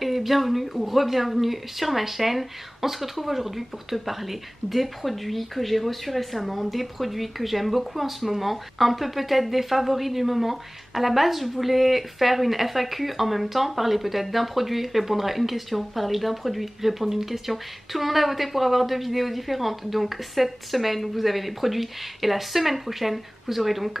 Et bienvenue ou re-bienvenue sur ma chaîne. On se retrouve aujourd'hui pour te parler des produits que j'ai reçus récemment, des produits que j'aime beaucoup en ce moment, un peu peut-être des favoris du moment. À la base je voulais faire une FAQ en même temps, parler peut-être d'un produit, répondre à une question, parler d'un produit, répondre à une question. Tout le monde a voté pour avoir deux vidéos différentes donc cette semaine vous avez les produits et la semaine prochaine vous aurez donc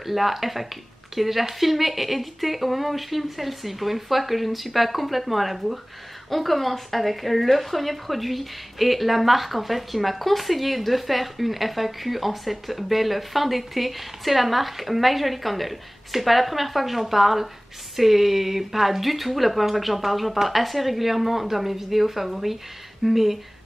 la FAQ qui est déjà filmée et éditée au moment où je filme celle-ci, pour une fois que je ne suis pas complètement à la bourre. On commence avec le premier produit et la marque en fait qui m'a conseillé de faire une FAQ en cette belle fin d'été, c'est la marque My Jolly Candle. C'est pas la première fois que j'en parle, c'est pas du tout la première fois que j'en parle, j'en parle assez régulièrement dans mes vidéos favoris, mais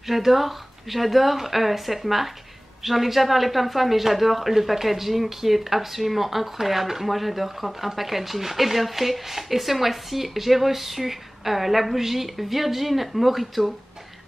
j'adore, j'adore euh, cette marque. J'en ai déjà parlé plein de fois mais j'adore le packaging qui est absolument incroyable. Moi j'adore quand un packaging est bien fait. Et ce mois-ci j'ai reçu euh, la bougie Virgin Morito.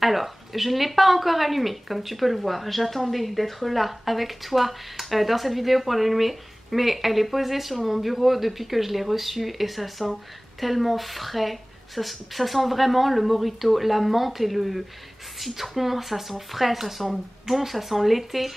Alors je ne l'ai pas encore allumée comme tu peux le voir. J'attendais d'être là avec toi euh, dans cette vidéo pour l'allumer. Mais elle est posée sur mon bureau depuis que je l'ai reçue et ça sent tellement frais, ça, sent vraiment le morito, la menthe et le citron, ça sent frais, ça sent bon, ça sent l'été.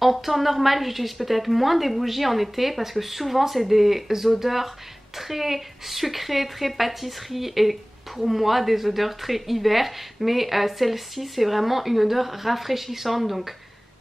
En temps normal, j'utilise peut-être moins des bougies en été parce que souvent c'est des odeurs très sucrées, très pâtisserie et pour moi des odeurs très hiver. Mais euh, celle-ci c'est vraiment une odeur rafraîchissante donc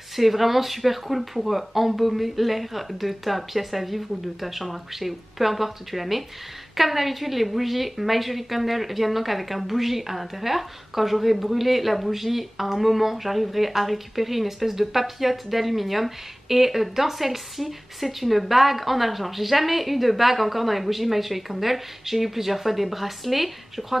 c'est vraiment super cool pour euh, embaumer l'air de ta pièce à vivre ou de ta chambre à coucher ou peu importe où tu la mets. Comme d'habitude les bougies My Jolly Candle viennent donc avec un bougie à l'intérieur. Quand j'aurai brûlé la bougie à un moment j'arriverai à récupérer une espèce de papillote d'aluminium et euh, dans celle-ci c'est une bague en argent. J'ai jamais eu de bague encore dans les bougies My Jolly Candle. J'ai eu plusieurs fois des bracelets, je crois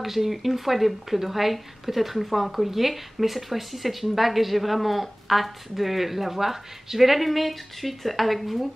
que j'ai eu une fois des boucles d'oreilles, peut-être une fois un collier mais cette fois-ci c'est une bague et j'ai vraiment hâte de l'avoir. Je vais l'allumer tout de suite avec vous.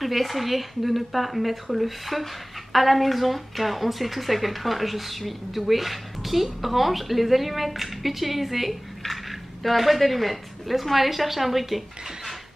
Je vais essayer de ne pas mettre le feu à la maison car on sait tous à quel point je suis douée. Qui range les allumettes utilisées dans la boîte d'allumettes? Laisse-moi aller chercher un briquet.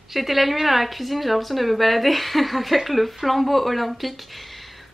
J'ai été l'allumer dans la cuisine, j'ai l'impression de me balader avec le flambeau olympique.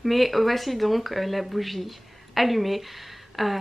Mais voici donc euh, la bougie allumée. Euh,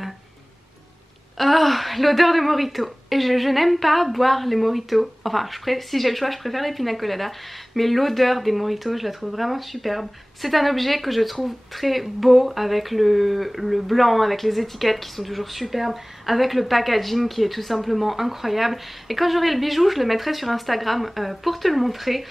Oh, l'odeur des moritos. Et je, n'aime pas boire les moritos. Enfin, si j'ai le choix, je préfère les pina colada. Mais l'odeur des moritos, je la trouve vraiment superbe. C'est un objet que je trouve très beau avec le, blanc, avec les étiquettes qui sont toujours superbes, avec le packaging qui est tout simplement incroyable. Et quand j'aurai le bijou, je le mettrai sur Instagram euh, pour te le montrer.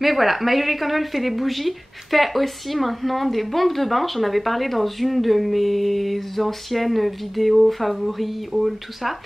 Mais voilà, Mayuri Candle fait des bougies, fait aussi maintenant des bombes de bain. J'en avais parlé dans une de mes anciennes vidéos favoris, haul, tout ça.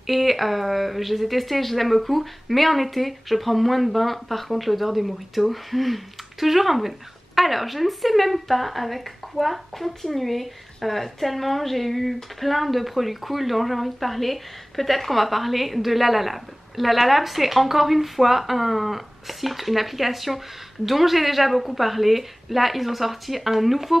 Et euh, je les ai testées, je les aime beaucoup. Mais en été, je prends moins de bains. Par contre, l'odeur des moritos, toujours un bonheur. Alors, je ne sais même pas avec quoi continuer, euh, tellement j'ai eu plein de produits cool dont j'ai envie de parler. Peut-être qu'on va parler de La La Lab. La La Lab, c'est encore une fois un site, une application dont j'ai déjà beaucoup parlé. Là, ils ont sorti un nouveau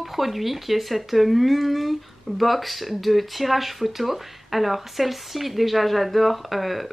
produit qui est cette mini box de tirage photo. Alors, celle-ci, déjà, j'adore... Euh,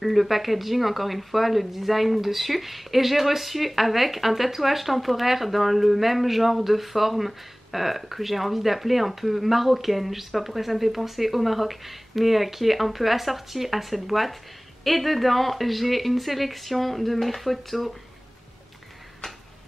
le packaging encore une fois, le design dessus. Et j'ai reçu avec un tatouage temporaire dans le même genre de forme euh, que j'ai envie d'appeler un peu marocaine, je sais pas pourquoi ça me fait penser au Maroc mais euh, qui est un peu assorti à cette boîte. Et dedans j'ai une sélection de mes photos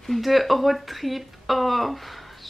de road trip. Oh,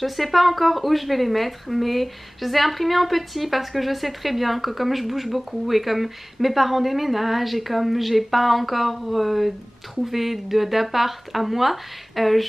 je sais pas encore où je vais les mettre mais je les ai imprimés en petit parce que je sais très bien que comme je bouge beaucoup et comme mes parents déménagent et comme j'ai pas encore euh, trouvé d'appart à moi, euh,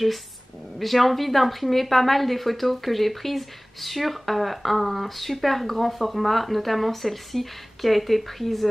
j'ai envie d'imprimer pas mal des photos que j'ai prises sur euh, un super grand format, notamment celle-ci qui a été prise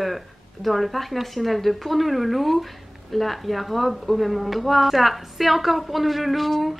dans le parc national de Pournou-Loulou. Là, il y a Rob au même endroit. Ça, c'est encore Pournou-Loulou.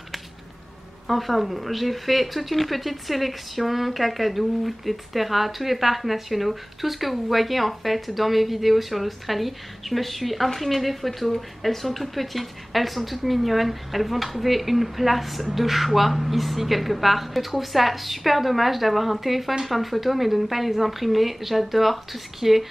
Enfin bon, j'ai fait toute une petite sélection, Cacadou, etc. Tous les parcs nationaux, tout ce que vous voyez en fait dans mes vidéos sur l'Australie. Je me suis imprimé des photos, elles sont toutes petites, elles sont toutes mignonnes. Elles vont trouver une place de choix ici quelque part. Je trouve ça super dommage d'avoir un téléphone plein de photos mais de ne pas les imprimer. J'adore tout ce qui est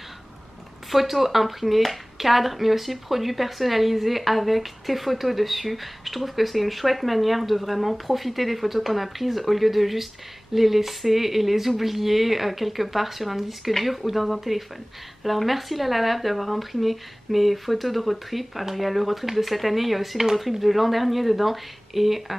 photos imprimées cadre mais aussi produit personnalisé avec tes photos dessus. Je trouve que c'est une chouette manière de vraiment profiter des photos qu'on a prises au lieu de juste les laisser et les oublier euh, quelque part sur un disque dur ou dans un téléphone. Alors merci Lalalab d'avoir imprimé mes photos de road trip. Alors il y a le road trip de cette année, il y a aussi le road trip de l'an dernier dedans et euh,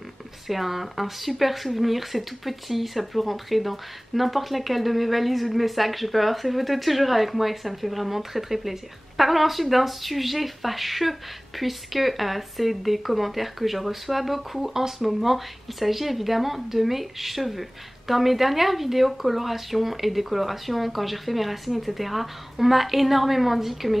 c'est un, un, super souvenir, c'est tout petit, ça peut rentrer dans n'importe laquelle de mes valises ou de mes sacs. Je peux avoir ces photos toujours avec moi et ça me fait vraiment très très plaisir. Parlons ensuite d'un sujet fâcheux puisque euh, c'est des commentaires que je reçois beaucoup en ce moment. Il s'agit évidemment de mes cheveux. Dans mes dernières vidéos coloration et décoloration, quand j'ai refait mes racines etc, on m'a énormément dit que mes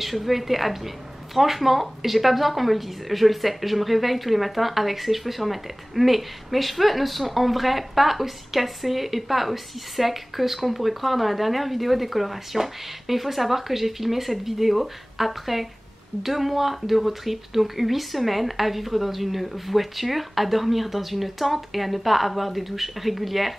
cheveux étaient abîmés. Franchement, j'ai pas besoin qu'on me le dise, je le sais, je me réveille tous les matins avec ces cheveux sur ma tête. Mais mes cheveux ne sont en vrai pas aussi cassés et pas aussi secs que ce qu'on pourrait croire dans la dernière vidéo décoloration. Mais il faut savoir que j'ai filmé cette vidéo après deux mois de road trip, donc huit semaines à vivre dans une voiture, à dormir dans une tente et à ne pas avoir des douches régulières.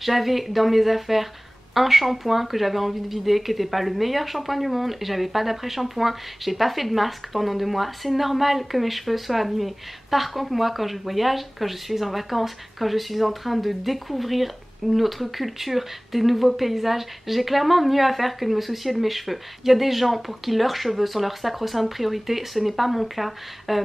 J'avais dans mes affaires un shampoing que j'avais envie de vider qui n'était pas le meilleur shampoing du monde, j'avais pas d'après shampoing, j'ai pas fait de masque pendant deux mois, c'est normal que mes cheveux soient abîmés. Par contre moi quand je voyage, quand je suis en vacances, quand je suis en train de découvrir notre culture, des nouveaux paysages, j'ai clairement mieux à faire que de me soucier de mes cheveux. Il y a des gens pour qui leurs cheveux sont leur sacro-sainte priorité, ce n'est pas mon cas. Euh,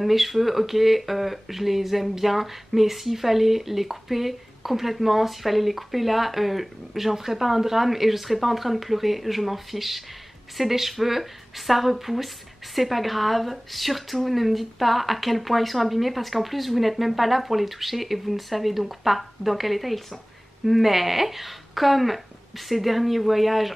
mes cheveux, ok, euh, je les aime bien, mais s'il fallait les couper, complètement, s'il fallait les couper là, euh, j'en ferais pas un drame et je serais pas en train de pleurer, je m'en fiche. C'est des cheveux, ça repousse, c'est pas grave, surtout ne me dites pas à quel point ils sont abîmés parce qu'en plus vous n'êtes même pas là pour les toucher et vous ne savez donc pas dans quel état ils sont. Mais comme ces derniers voyages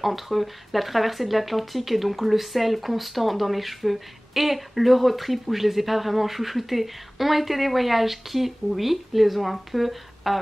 entre la traversée de l'Atlantique et donc le sel constant dans mes cheveux et le road trip où je les ai pas vraiment chouchoutés ont été des voyages qui, oui, les ont un peu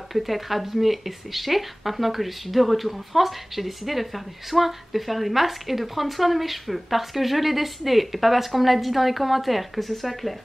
peut-être abîmés et séchés. Maintenant que je suis de retour en France, j'ai décidé de faire des soins, de faire des masques et de prendre soin de mes cheveux. Parce que je l'ai décidé et pas parce qu'on me l'a dit dans les commentaires, que ce soit clair.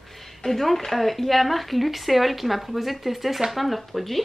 Et donc euh, il y a la marque Luxeol qui m'a proposé de tester certains de leurs produits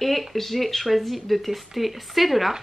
et j'ai choisi de tester ces deux là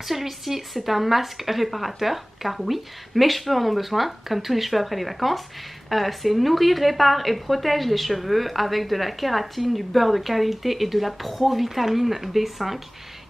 celui-ci c'est un masque réparateur, car oui, mes cheveux en ont besoin, comme tous les cheveux après les vacances. Euh, c'est nourrir, répare et protège les cheveux avec de la kératine, du beurre de qualité et de la provitamine B5.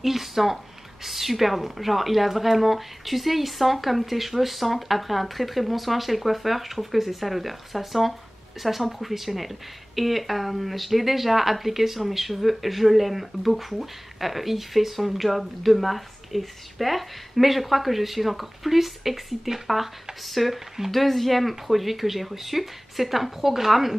Il sent super bon, genre il a vraiment, tu sais il sent comme tes cheveux sentent après un très très bon soin chez le coiffeur, je trouve que c'est ça l'odeur, ça sent ça sent professionnel. Et euh, je l'ai déjà appliqué sur mes cheveux, je l'aime beaucoup. Euh, il fait son job de masque et c'est super. Mais je crois que je suis encore plus excitée par ce deuxième produit que j'ai reçu. C'est un programme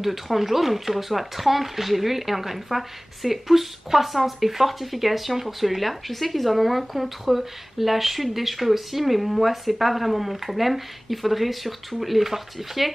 de 30 jours, donc tu reçois 30 gélules et encore une fois c'est pousse, croissance et fortification pour celui-là. Je sais qu'ils en ont un contre la chute des cheveux aussi, mais moi c'est pas vraiment mon problème. Il faudrait surtout les fortifier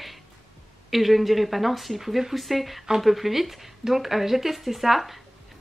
et je ne dirais pas non s'il pouvait pousser un peu plus vite. Donc euh, j'ai testé ça.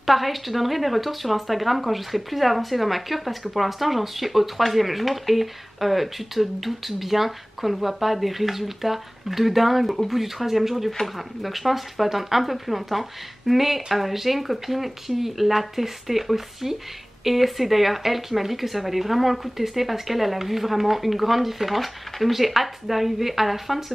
Pareil, je te donnerai des retours sur Instagram quand je serai plus avancée dans ma cure parce que pour l'instant j'en suis au troisième jour et euh, tu te doutes bien qu'on ne voit pas des résultats de dingue au bout du troisième jour du programme. Donc je pense qu'il faut attendre un peu plus longtemps. Mais euh, j'ai une copine qui l'a testé aussi et c'est d'ailleurs elle qui m'a dit que ça valait vraiment le coup de tester parce qu'elle elle a vu vraiment une grande différence. Donc j'ai hâte d'arriver à la fin de ce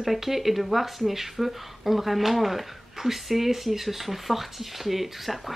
paquet et de voir si mes cheveux ont vraiment euh, poussé, s'ils se sont fortifiés, tout ça quoi.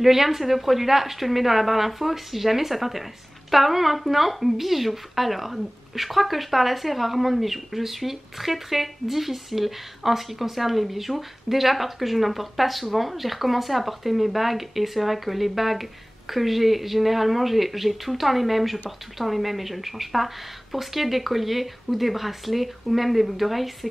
Le lien de ces deux produits là, je te le mets dans la barre d'infos si jamais ça t'intéresse. Parlons maintenant bijoux. Alors, je crois que je parle assez rarement de bijoux. Je suis très très difficile en ce qui concerne les bijoux. Déjà parce que je n'en porte pas souvent. J'ai recommencé à porter mes bagues et c'est vrai que les bagues que j'ai généralement j'ai tout le temps les mêmes, je porte tout le temps les mêmes et je ne change pas. Pour ce qui est des colliers ou des bracelets ou même des boucles d'oreilles c'est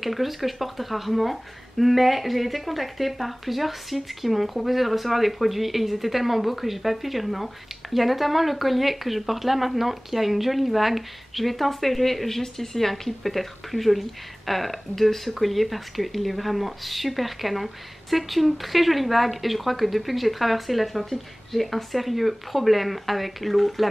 quelque chose que je porte rarement mais j'ai été contactée par plusieurs sites qui m'ont proposé de recevoir des produits et ils étaient tellement beaux que j'ai pas pu dire non. Il y a notamment le collier que je porte là maintenant qui a une jolie vague. Je vais t'insérer juste ici un clip peut-être plus joli euh, de ce collier parce qu'il est vraiment super canon. C'est une très jolie vague et je crois que depuis que j'ai traversé l'Atlantique j'ai un sérieux problème avec l'eau, la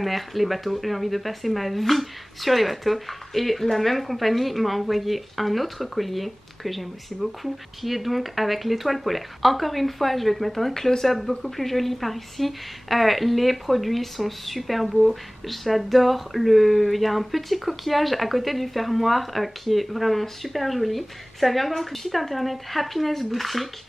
mer, les bateaux. J'ai envie de passer ma vie sur les bateaux et la même compagnie m'a envoyé un autre collier que j'aime aussi beaucoup, qui est donc avec l'étoile polaire. Encore une fois, je vais te mettre un close-up beaucoup plus joli par ici. Euh, les produits sont super beaux, j'adore le... Il y a un petit coquillage à côté du fermoir euh, qui est vraiment super joli. Ça vient donc du site internet Happiness Boutique.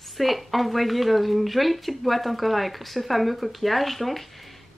C'est envoyé dans une jolie petite boîte encore avec ce fameux coquillage donc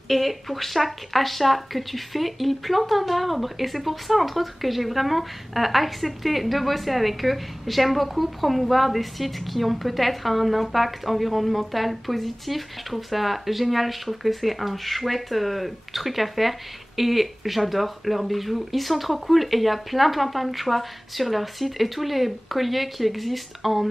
et pour chaque achat que tu fais, ils plantent un arbre et c'est pour ça entre autres que j'ai vraiment euh, accepté de bosser avec eux. J'aime beaucoup promouvoir des sites qui ont peut-être un impact environnemental positif. Je trouve ça génial, je trouve que c'est un chouette euh, truc à faire et j'adore leurs bijoux. Ils sont trop cool et il y a plein plein plein de choix sur leur site et tous les colliers qui existent en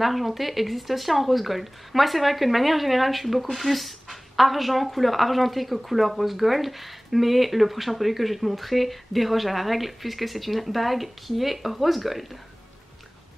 argenté existent aussi en rose gold. Moi c'est vrai que de manière générale je suis beaucoup plus argent, couleur argentée que couleur rose gold. Mais le prochain produit que je vais te montrer déroge à la règle puisque c'est une bague qui est rose gold.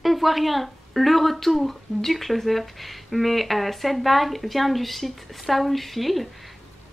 On voit rien, le retour du close-up, mais euh, cette bague vient du site Soulfeel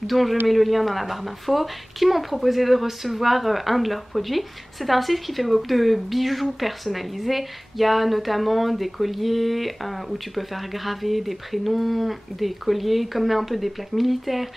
dont je mets le lien dans la barre d'infos, qui m'ont proposé de recevoir euh, un de leurs produits. C'est un site qui fait beaucoup de bijoux personnalisés. Il y a notamment des colliers euh, où tu peux faire graver des prénoms, des colliers comme un peu des plaques militaires.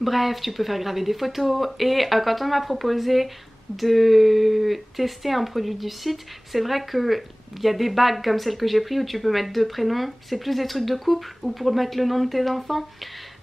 Bref, tu peux faire graver des photos. Et euh, quand on m'a proposé de tester un produit du site, c'est vrai que il y a des bagues comme celle que j'ai pris où tu peux mettre deux prénoms. C'est plus des trucs de couple ou pour mettre le nom de tes enfants.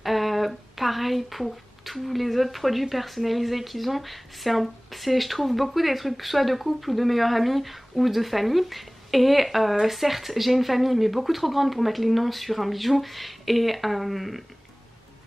Euh, pareil pour tous les autres produits personnalisés qu'ils ont, c'est je trouve beaucoup des trucs soit de couple ou de meilleurs amis ou de famille. Et euh, certes j'ai une famille mais beaucoup trop grande pour mettre les noms sur un bijou. Et euh,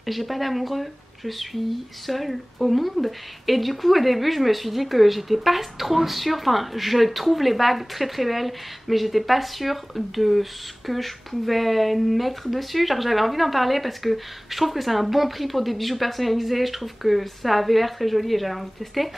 j'ai pas d'amoureux je suis seule au monde. Et du coup au début je me suis dit que j'étais pas trop sûre, enfin je trouve les bagues très très belles mais j'étais pas sûre de ce que je pouvais mettre dessus, genre j'avais envie d'en parler parce que je trouve que c'est un bon prix pour des bijoux personnalisés, je trouve que ça avait l'air très joli et j'avais envie de tester.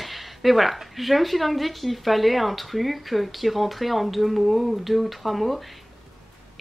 Mais voilà, je me suis donc dit qu'il fallait un truc qui rentrait en deux mots ou deux ou trois mots.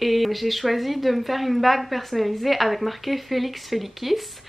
Et j'ai choisi de me faire une bague personnalisée avec marqué Félix Félix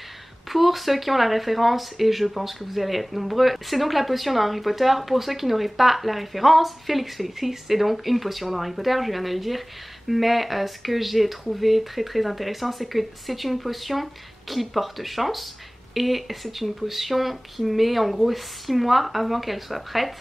pour ceux qui ont la référence, et je pense que vous allez être nombreux, c'est donc la potion dans Harry Potter. Pour ceux qui n'auraient pas la référence, Félix Felicis, c'est donc une potion dans Harry Potter, je viens de le dire. Mais euh, ce que j'ai trouvé très très intéressant, c'est que c'est une potion qui porte chance. Et c'est une potion qui met en gros 6 mois avant qu'elle soit prête.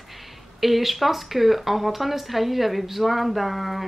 Et je pense qu'en rentrant en Australie, j'avais besoin d'un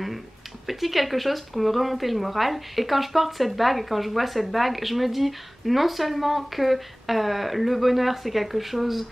petit quelque chose pour me remonter le moral. Et quand je porte cette bague, quand je vois cette bague, je me dis non seulement que euh, le bonheur c'est quelque chose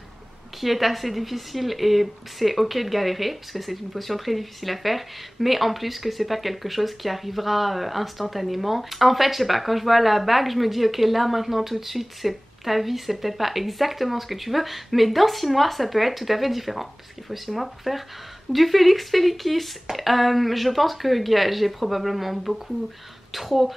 qui est assez difficile et c'est ok de galérer parce que c'est une potion très difficile à faire mais en plus que c'est pas quelque chose qui arrivera euh, instantanément. En fait je sais pas quand je vois la bague je me dis ok là maintenant tout de suite c'est ta vie c'est peut-être pas exactement ce que tu veux mais dans 6 mois ça peut être tout à fait différent parce qu'il faut 6 mois pour faire du Félix Félix. Euh, je pense que j'ai probablement beaucoup trop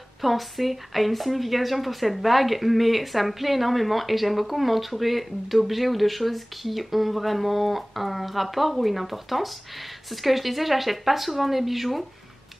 pensé à une signification pour cette bague mais ça me plaît énormément et j'aime beaucoup m'entourer d'objets ou de choses qui ont vraiment un rapport ou une importance. C'est ce que je disais, j'achète pas souvent des bijoux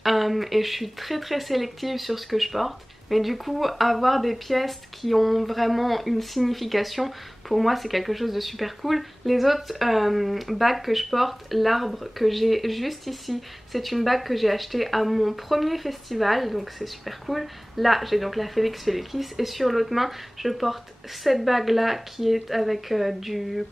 euh, et je suis très très sélective sur ce que je porte. Mais du coup, avoir des pièces qui ont vraiment une signification, pour moi c'est quelque chose de super cool. Les autres euh, bagues que je porte, l'arbre que j'ai juste ici, c'est une bague que j'ai achetée à mon premier festival, donc c'est super cool. Là j'ai donc la Félix Félix et sur l'autre main je porte cette bague là qui est avec euh, du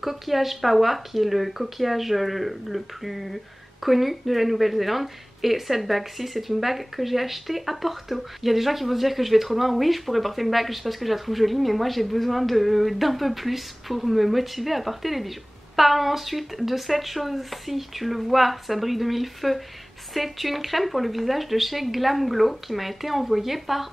coquillage Pawa, qui est le coquillage euh, le plus connu de la Nouvelle-Zélande et cette bague-ci, c'est une bague que j'ai achetée à Porto. Il y a des gens qui vont se dire que je vais trop loin. Oui, je pourrais porter une bague juste parce que je la trouve jolie, mais moi j'ai besoin d'un peu plus pour me motiver à porter des bijoux. Parlons ensuite de cette chose-ci, tu le vois, ça brille de mille feux. C'est une crème pour le visage de chez Glam Glow qui m'a été envoyée par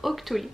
Octoly.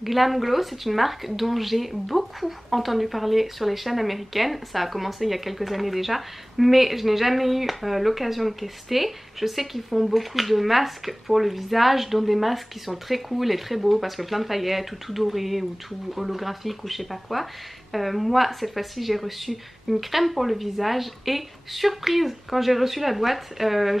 Glam Glow, c'est une marque dont j'ai beaucoup entendu parler sur les chaînes américaines. Ça a commencé il y a quelques années déjà, mais je n'ai jamais eu euh, l'occasion de tester. Je sais qu'ils font beaucoup de masques pour le visage, dont des masques qui sont très cool et très beaux parce que plein de paillettes ou tout doré ou tout holographique ou je sais pas quoi. Euh, moi, cette fois-ci, j'ai reçu une crème pour le visage et surprise, quand j'ai reçu la boîte, euh,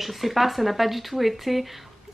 je sais pas, ça n'a pas du tout été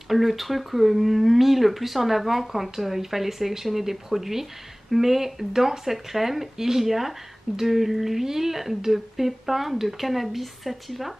le truc euh, mis le plus en avant quand euh, il fallait sélectionner des produits. Mais dans cette crème, il y a de l'huile de pépins de cannabis sativa.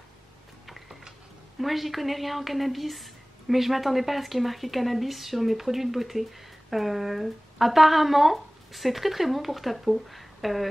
Moi j'y connais rien en cannabis, mais je m'attendais pas à ce qu'il y ait marqué cannabis sur mes produits de beauté. Euh, apparemment c'est très très bon pour ta peau.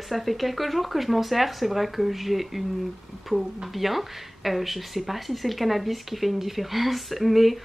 Ça fait quelques jours que je m'en sers, c'est vrai que j'ai une peau bien. Je sais pas si c'est le cannabis qui fait une différence, mais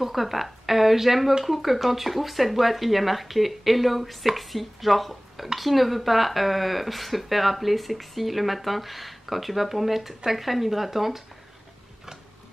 pourquoi pas. J'aime beaucoup que quand tu ouvres cette boîte, il y a marqué Hello Sexy. Genre, qui ne veut pas se faire appeler sexy le matin quand tu vas pour mettre ta crème hydratante?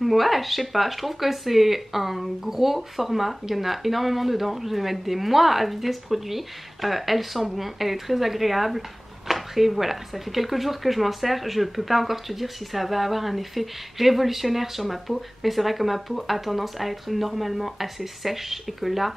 Ouais, je sais pas, je trouve que c'est un gros format, il y en a énormément dedans, je vais mettre des mois à vider ce produit, euh, elle sent bon, elle est très agréable, après voilà, ça fait quelques jours que je m'en sers, je peux pas encore te dire si ça va avoir un effet révolutionnaire sur ma peau, mais c'est vrai que ma peau a tendance à être normalement assez sèche et que là,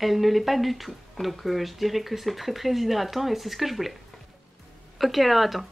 elle ne l'est pas du tout, donc euh, je dirais que c'est très très hydratant et c'est ce que je voulais. Ok alors attends,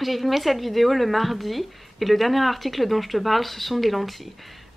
j'ai filmé cette vidéo le mardi et le dernier article dont je te parle ce sont des lentilles.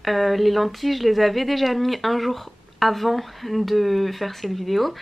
Euh, les lentilles je les avais déjà mis un jour avant de faire cette vidéo.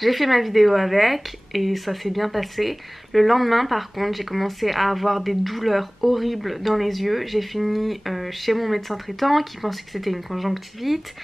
J'ai fait ma vidéo avec et ça s'est bien passé. Le lendemain par contre j'ai commencé à avoir des douleurs horribles dans les yeux. J'ai fini euh, chez mon médecin traitant qui pensait que c'était une conjonctivite.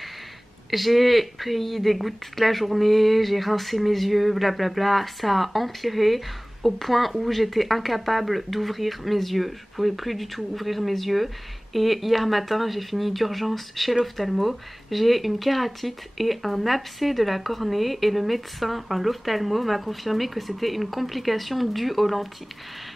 J'ai pris des gouttes toute la journée, j'ai rincé mes yeux, blablabla, ça a empiré au point où j'étais incapable d'ouvrir mes yeux. Je pouvais plus du tout ouvrir mes yeux. Et hier matin, j'ai fini d'urgence chez l'ophtalmo. J'ai une kératite et un abcès de la cornée et le médecin, enfin l'ophtalmo, m'a confirmé que c'était une complication due aux lentilles.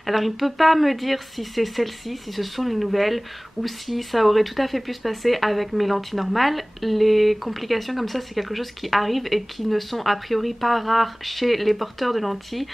Alors il ne peut pas me dire si c'est celle-ci, si ce sont les nouvelles ou si ça aurait tout à fait pu se passer avec mes lentilles normales. Les complications comme ça c'est quelque chose qui arrive et qui ne sont a priori pas rares chez les porteurs de lentilles.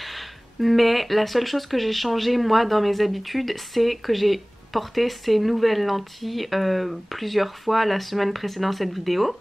Mais la seule chose que j'ai changé moi dans mes habitudes c'est que j'ai porté ces nouvelles lentilles euh, plusieurs fois la semaine précédant cette vidéo.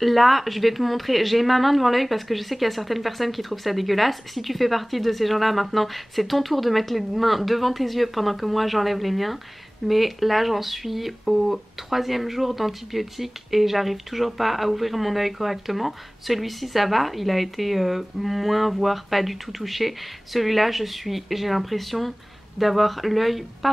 Là, je vais te montrer, j'ai ma main devant l'œil parce que je sais qu'il y a certaines personnes qui trouvent ça dégueulasse. Si tu fais partie de ces gens-là maintenant, c'est ton tour de mettre les mains devant tes yeux pendant que moi j'enlève les miens. Mais là, j'en suis au troisième jour d'antibiotiques et j'arrive toujours pas à ouvrir mon œil correctement. Celui-ci, ça va, il a été euh, moins, voire pas du tout touché. Celui-là, je suis, j'ai l'impression d'avoir l'œil pas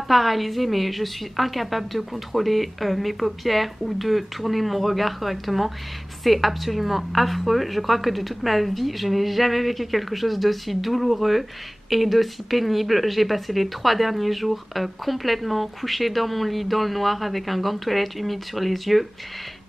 paralysé mais je suis incapable de contrôler euh, mes paupières ou de tourner mon regard correctement. C'est absolument affreux. Je crois que de toute ma vie je n'ai jamais vécu quelque chose d'aussi douloureux et d'aussi pénible. J'ai passé les trois derniers jours euh, complètement couchée dans mon lit dans le noir avec un gant de toilette humide sur les yeux.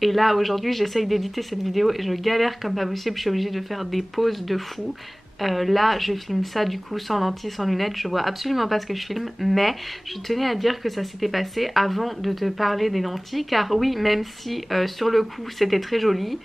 Et là aujourd'hui j'essaye d'éditer cette vidéo et je galère comme pas possible, je suis obligée de faire des pauses de fou euh, là je filme ça du coup sans lentilles, sans lunettes, je vois absolument pas ce que je filme mais je tenais à dire que ça s'était passé avant de te parler des lentilles car oui même si euh, sur le coup c'était très joli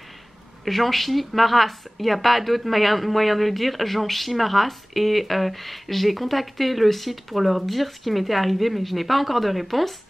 j'en chie ma race, il n'y a pas d'autre moyen, de le dire, j'en chie ma race et euh, j'ai contacté le site pour leur dire ce qui m'était arrivé mais je n'ai pas encore de réponse.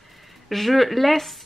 Je laisse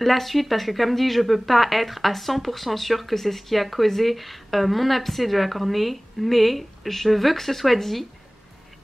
la suite parce que comme dit je peux pas être à 100% sûre que c'est ce qui a causé euh, mon abcès de la cornée mais je veux que ce soit dit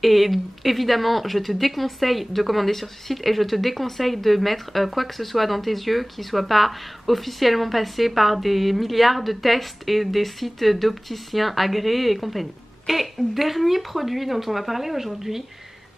et évidemment je te déconseille de commander sur ce site et je te déconseille de mettre euh, quoi que ce soit dans tes yeux qui soit pas officiellement passé par des milliards de tests et des sites d'opticiens agréés et compagnie. Et dernier produit dont on va parler aujourd'hui,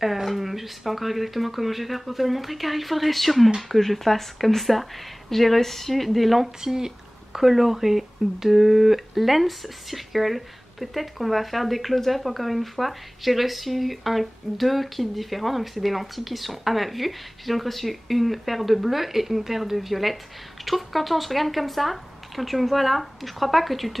euh, je sais pas encore exactement comment je vais faire pour te le montrer car il faudrait sûrement que je fasse comme ça. J'ai reçu des lentilles colorées de Lens Circle. Peut-être qu'on va faire des close-up encore une fois. J'ai reçu deux kits différents, donc c'est des lentilles qui sont à ma vue. J'ai donc reçu une paire de bleu et une paire de violettes. Je trouve que quand on se regarde comme ça, quand tu me vois là, je crois pas que tu te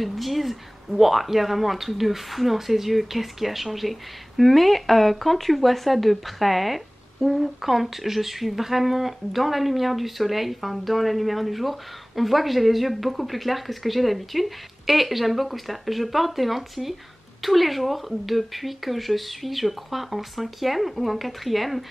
dises Waouh, il y a vraiment un truc de fou dans ses yeux, qu'est-ce qui a changé Mais euh, quand tu vois ça de près, ou quand je suis vraiment dans la lumière du soleil, enfin dans la lumière du jour, on voit que j'ai les yeux beaucoup plus clairs que ce que j'ai d'habitude. Et j'aime beaucoup ça. Je porte des lentilles tous les jours depuis que je suis, je crois, en cinquième ou en quatrième.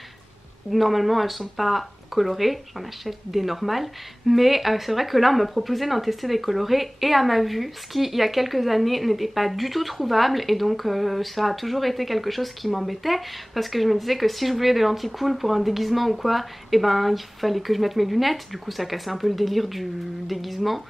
Normalement, elles sont pas colorés, j'en achète des normales. Mais euh, c'est vrai que là on m'a proposé d'en tester des colorés et à ma vue ce qui il y a quelques années n'était pas du tout trouvable. Et donc euh, ça a toujours été quelque chose qui m'embêtait parce que je me disais que si je voulais des lentilles cool pour un déguisement ou quoi et eh ben il fallait que je mette mes lunettes. Du coup ça cassait un peu le délire du déguisement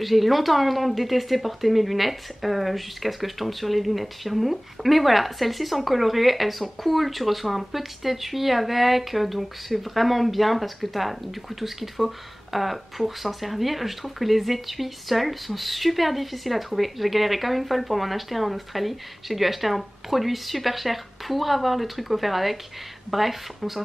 j'ai longtemps longtemps détesté porter mes lunettes euh, jusqu'à ce que je tombe sur les lunettes Firmou. Mais voilà, celles-ci sont colorées, elles sont cool, tu reçois un petit étui avec, euh, donc c'est vraiment bien parce que t'as du coup tout ce qu'il te faut euh, pour s'en servir. Je trouve que les étuis seuls sont super difficiles à trouver. J'ai galéré comme une folle pour m'en acheter un en Australie. J'ai dû acheter un produit super cher pour avoir le truc offert avec. Bref, on s'en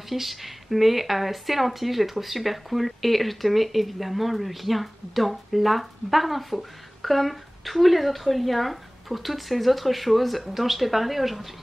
fiche. Mais euh, ces lentilles, je les trouve super cool. Et je te mets évidemment le lien dans la barre d'infos. Comme tous les autres liens pour toutes ces autres choses dont je t'ai parlé aujourd'hui.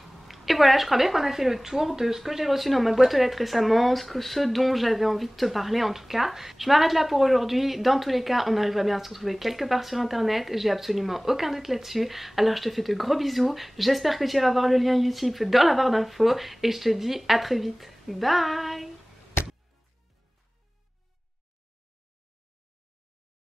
Et voilà, je crois bien qu'on a fait le tour de ce que j'ai reçu dans ma boîte aux lettres récemment, ce, que, ce dont j'avais envie de te parler en tout cas. Je m'arrête là pour aujourd'hui, dans tous les cas on arrivera bien à se retrouver quelque part sur internet, j'ai absolument aucun doute là-dessus. Alors je te fais de gros bisous, j'espère que tu iras voir le lien YouTube dans la barre d'infos et je te dis à très vite. Bye